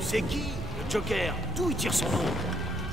C'est qui Le Joker? D'où il tire son nom?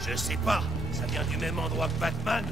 Je sais pas. Ça vient du même endroit que Batman.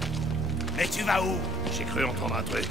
Mais tu vas où? J'ai cru entendre un truc.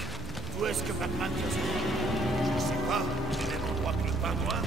Où est-ce que Batman tire son nom? Je sais pas. Du même endroit que le pingouin.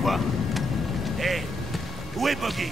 Quoi? Hé Où est Boggy?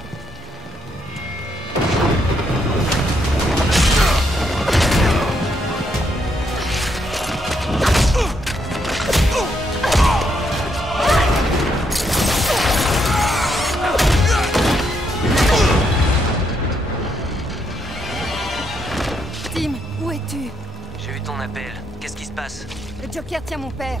Mon père.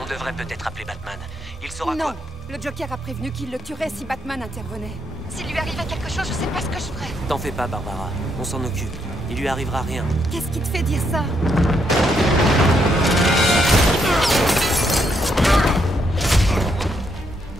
On devrait peut-être appeler Batman. Il saura non quoi Le Joker a prévenu qu'il le tuerait si Batman intervenait. S'il lui arrivait quelque chose, je sais pas ce que je ferais. T'en fais pas, Barbara. On s'en occupe. Il lui arrivera rien. Qu'est-ce qui te fait dire ça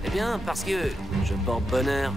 Eh bien, parce que je porte bonheur.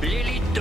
L'élite de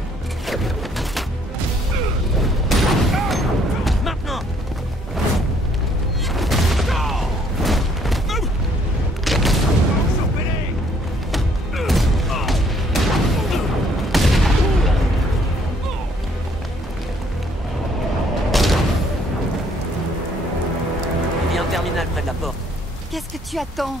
tu attends?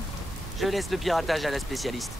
Je laisse le piratage à la spécialiste.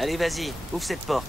Allez, vas-y, ouvre cette porte.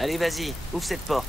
Allez, vas-y, ouvre cette porte.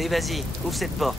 Allez, vas-y, ouvre cette porte.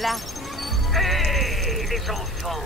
Là. Hé, les enfants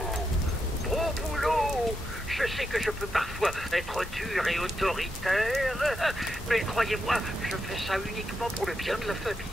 Bon boulot Je sais que je peux parfois être dur et autoritaire, mais croyez-moi, je fais ça uniquement pour le bien de la famille.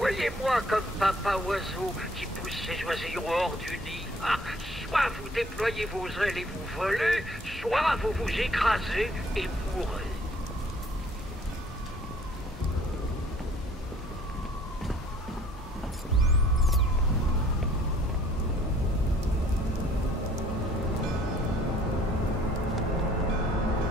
Voyez-moi comme papa oiseau qui pousse ses oisillons hors du nid. Ah, soit vous déployez vos ailes et vous volez, soit vous vous écrasez et mourrez.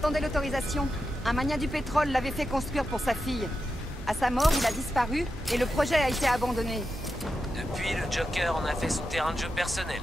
Attendait l'autorisation. Un mania du pétrole l'avait fait construire pour sa fille. À sa mort, il a disparu et le projet a été abandonné. Depuis, le Joker en a fait son terrain de jeu personnel.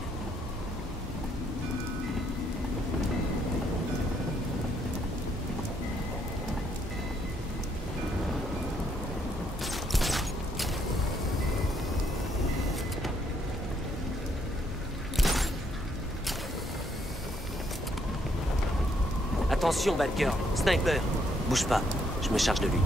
Attention, Batgirl. Sniper. Bouge pas. Je me charge de lui.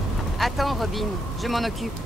Attends, Robin, je m'en occupe.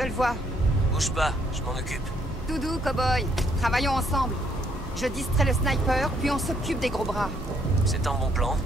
Je le vois. Bouge pas, je m'en occupe. Doudou, cowboy. Travaillons ensemble. Je distrais le sniper, puis on s'occupe des gros bras. C'est un bon plan.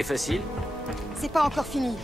C'était facile C'est pas encore fini.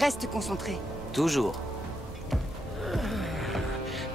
Reste concentré. Toujours.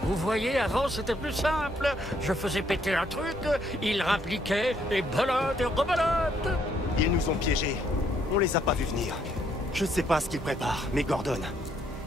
Vous voyez, avant c'était plus simple. Je faisais péter un truc, il rappliquait, et belote et rebelote. Ils nous ont piégés. On les a pas vus venir. Je sais pas ce qu'ils préparent, mais Gordon,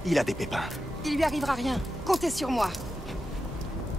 il a des pépins. Il lui arrivera rien. Comptez sur moi.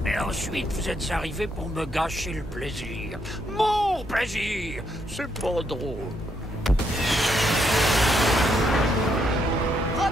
Mais ensuite, vous êtes arrivés pour me gâcher le plaisir. Mon plaisir C'est pas drôle.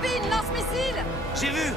Robin, lance-missile. J'ai vu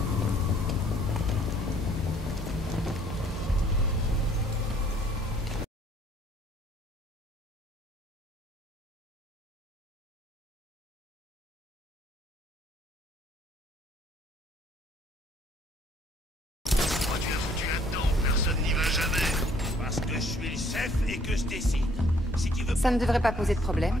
Ça ne devrait pas poser de problème.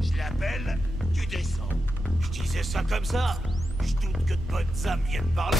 Je l'appelle, tu descends. Je disais ça comme ça. Je doute que de bonnes âmes viennent par là.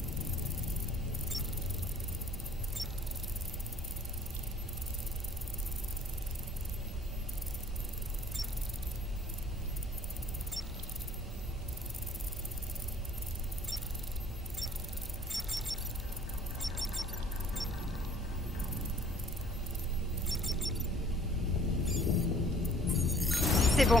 C'est bon.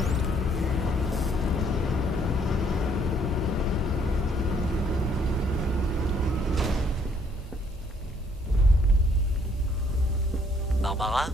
Barbara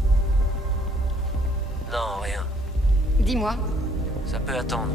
Non, rien. Dis-moi, Ça peut attendre.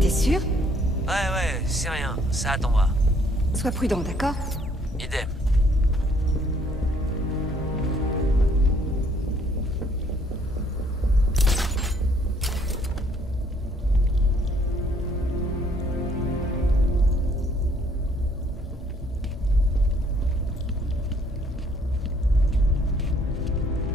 t'es sûr? Ouais, ouais, c'est rien. Ça attendra. Sois prudent, d'accord?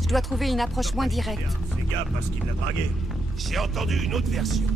Je dois trouver une approche moins directe. Fais gaffe parce qu'il l'a dragué. J'ai entendu une autre version.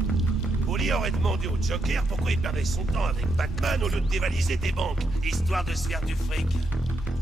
Oli aurait demandé au Joker pourquoi il perdait son temps avec Batman au lieu de dévaliser des banques, histoire de se faire du fric.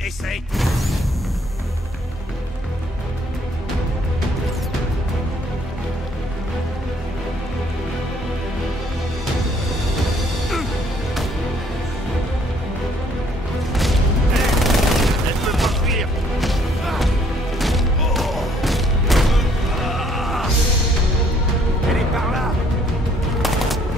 Essaye. Laisse-le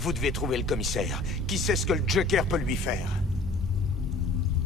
Vous devez trouver le commissaire. Qui sait ce que le Joker peut lui faire?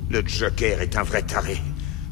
Le Joker est un vrai taré.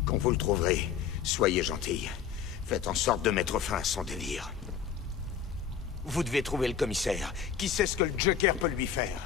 Quand vous le trouverez, soyez gentil. Faites en sorte de mettre fin à son délire. Vous devez trouver le commissaire. Qui sait ce que le Joker peut lui faire?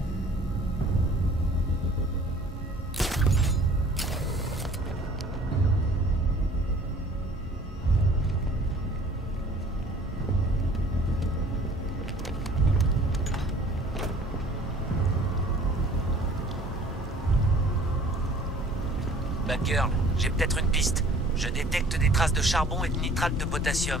Batgirl, j'ai peut-être une piste. Je détecte des traces de charbon et de nitrate de potassium.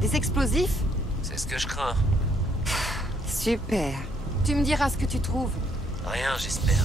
Des explosifs? C'est ce que je crains. Super. Tu me diras ce que tu trouves. Rien, j'espère.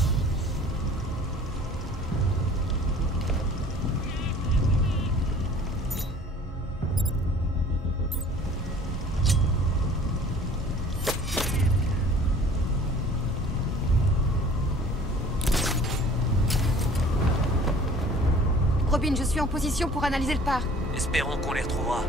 Suis en position pour analyser le parc. Espérons qu'on les retrouvera.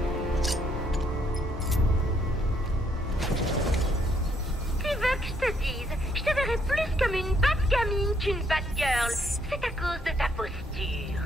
Tu veux que je te dise Je te verrai plus comme une Batgamine qu'une Batgirl. C'est à cause de ta posture.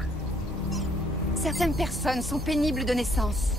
Certaines personnes sont pénibles de naissance.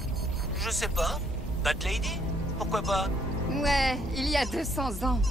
Je sais pas. Bat Lady? Pourquoi pas? Ouais, il y a 200 ans.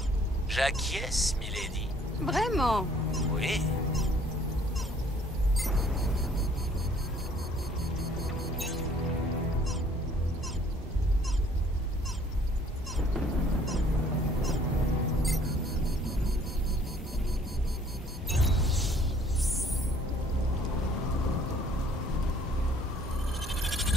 J'acquiesce, milady. Vraiment?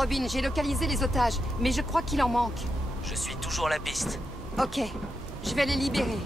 Robin, j'ai localisé les otages, mais je crois qu'il en manque. Je suis toujours la piste. Ok, je vais les libérer.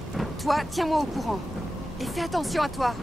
Toi, tiens-moi au courant. Et fais attention à toi.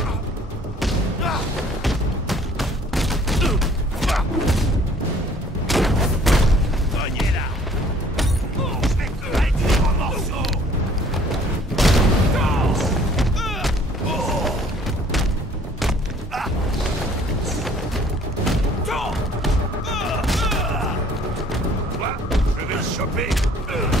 Je vais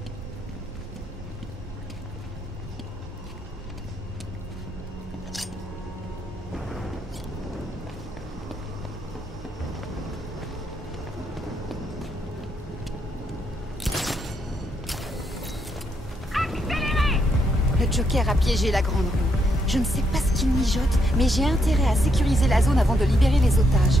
Joker a piégé la grande roue. Je ne sais pas ce qu'il mijote, mais j'ai intérêt à sécuriser la zone avant de libérer les otages.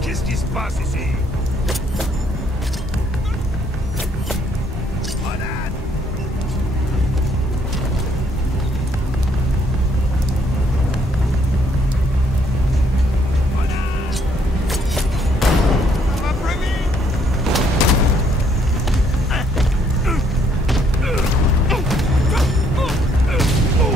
Qu'est-ce qui se passe ici?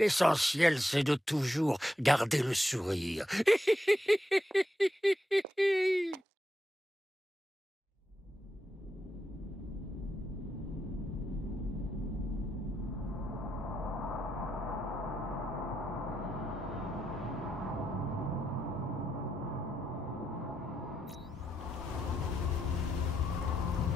L'essentiel, c'est de toujours garder le sourire.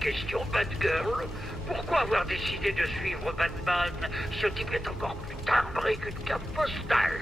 question, Batgirl Pourquoi avoir décidé de suivre Batman Ce type est encore plus timbré qu'une carte postale?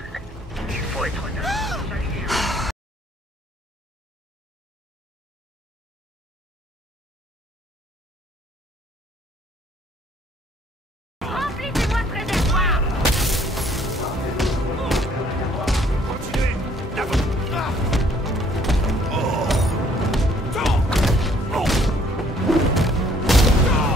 Il faut être honnête.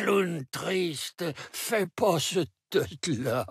Clown triste, fais pas ce tête-là.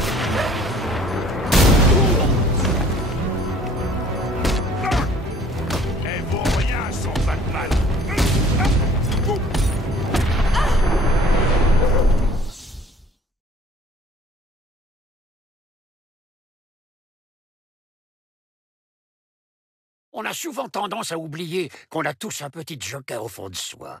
On a souvent tendance à oublier qu'on a tous un petit joker au fond de soi.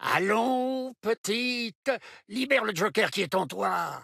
Allons, petite, libère le joker qui est en toi.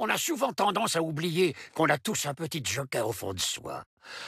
On a souvent tendance à oublier qu'on a tous un petit joker au fond de soi.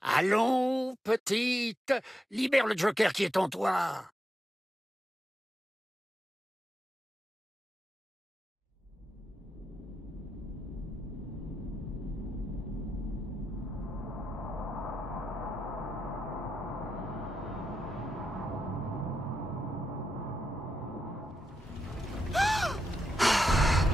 Allons, petite, libère le joker qui est en toi.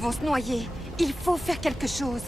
Vont se noyer. Il faut faire quelque chose.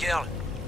Batgirl,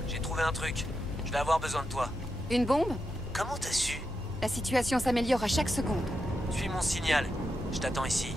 j'ai trouvé un truc. Je vais avoir besoin de toi. Une bombe? Comment t'as su? La situation s'améliore à chaque seconde. Suis mon signal. Je t'attends ici.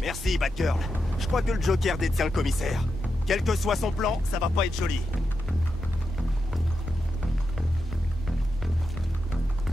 Merci, Batgirl. Je crois que le Joker détient le commissaire. Quel que soit son plan, ça va pas être joli.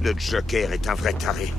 Le Joker est un vrai taré.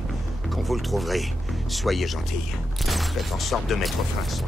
Quand vous le trouverez, soyez gentil. Faites en sorte de mettre fin à son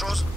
Хорошо.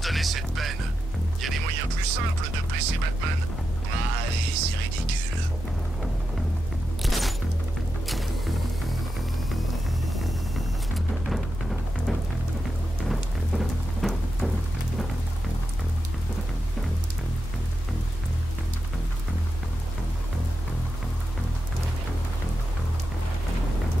Donner cette peine. Il y a des moyens plus simples de blesser Batman. Ah, allez, c'est ridicule.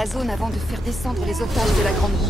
La zone avant de faire descendre les otages de la Grande Roue.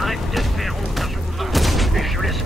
Arrête de faire honte à son nom. Et je laisse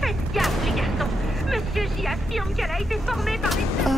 Faites gaffe, les garçons. Monsieur J affirme qu'elle a été formée par les... Oh.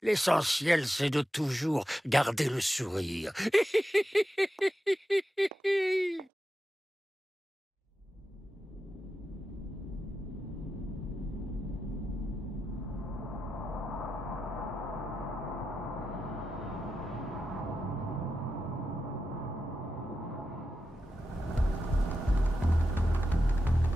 L'essentiel, c'est de toujours garder le sourire.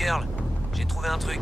Batgirl, j'ai trouvé un truc.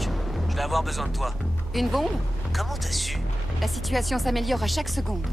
Je vais avoir besoin de toi. Une bombe? Comment t'as su? La situation s'améliore à chaque seconde.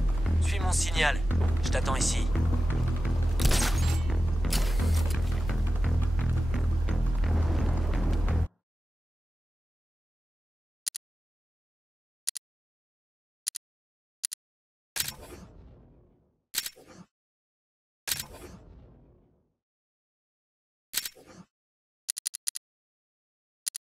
Suis mon signal. Je t'attends ici.